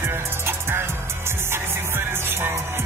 Yeah, I'm too sexy for this chain.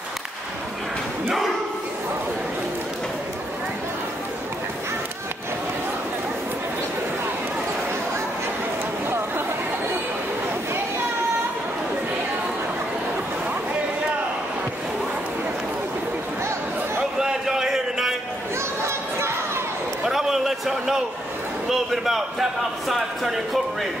Bit about Kappa Alpha Psi Fraternity Incorporated.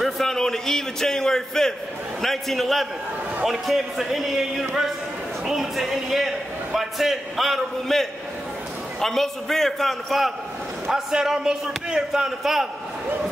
We were founded on the eve of January 5th, 1911, on the campus of Indiana University, Bloomington, Indiana, by 10 honorable men. Our most revered founding father. I said our most revered founding father,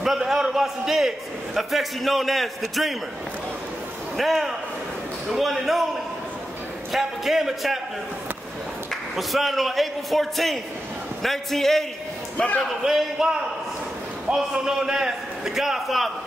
brother Elder Watson Diggs, affectionately known as the Dreamer. Now, the one and only Kappa Gamma chapter was founded on April 14th, 1980 by brother Wayne Wallace, also known as the Godfather.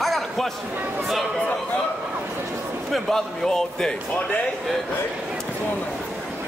I got a question. What's up, bro? It's been bothering me all day. All day? What's going on?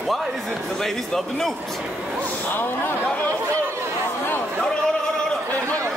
Why is it the ladies love the Nupes? Hold on, hold on, hold on, hold on.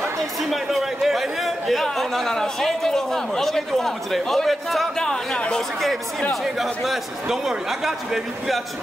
I think she might know right there. Right here? Yeah. Oh, no, no, no. She ain't do her homework. She ain't do her homework today. All the at the top? Nah, nah. Bro, she can't even see me. She ain't got her glasses. Don't worry. I got you, baby. We got you.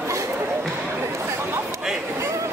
Hey,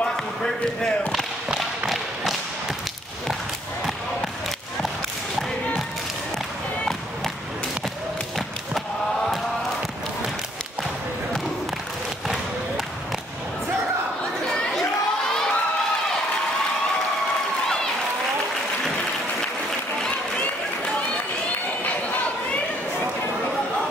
Me break it down.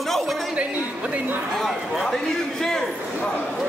What they need. I know what they They need, what they need. They need them chairs. Uh,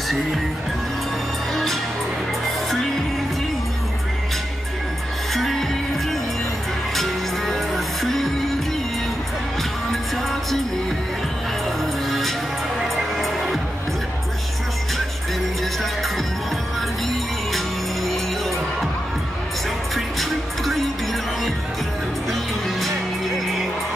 See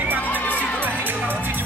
Everybody let me see what the hate about